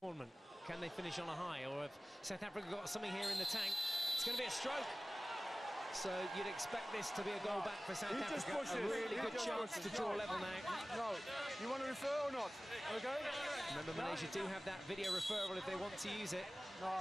tournament. Can they finish on a high, or have South Africa got something here in the tank? It's going to be a stroke. So you'd expect this to be a goal back for South He just Africa. pushes. A really He good just chance pushes. to draw No. level now. No. You want to refer or not? Okay? Remember, Malaysia do have that video referral if they want to use it. No.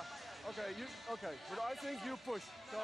Okay, you okay. But I think you push. So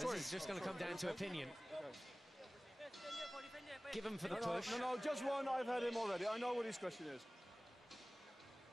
So this is just going to come down to opinion. Give him for the no, no, push. no, no, just one. I've had him already. I know what his question is.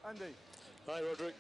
Andy, Hi, Roderick.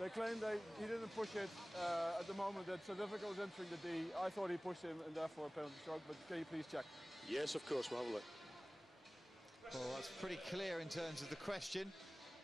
they claim they he didn't push it uh, at the moment that South Africa was entering the D. I thought he pushed him and therefore a penalty stroke. But can you please check? Yes, of course, we'll have a look. Well, that's pretty clear in terms of the question.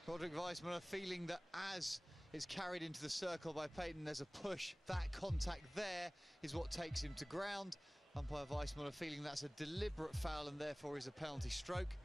Roderick Wijsmuller feeling that as it's carried into the circle by Payton, there's a push. That contact there is what takes him to ground. Umpire Wijsmuller feeling that's a deliberate foul and therefore is a penalty stroke.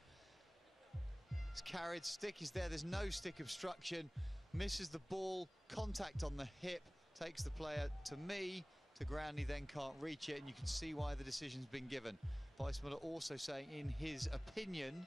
Carried, stick is there, there's no stick obstruction. Misses the ball, contact on the hip, takes the player to me, to ground, he then can't reach it, and you can see why the decision's been given. Wijsmuller also saying, in his opinion,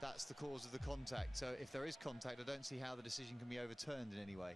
that's the cause of the contact. So if there is contact, I don't see how the decision can be overturned in any way.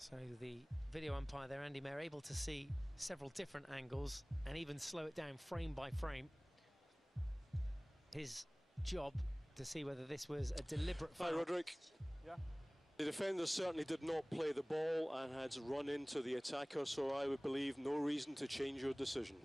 So the video umpire there, Andy Mair, able to see several different angles and even slow it down frame by frame. His job to see whether this was a deliberate foul. Hi, foul. Roderick. Yeah. The defender certainly did not play the ball and had run into the attacker, so I would believe no reason to change your decision.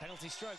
Penalty stroke.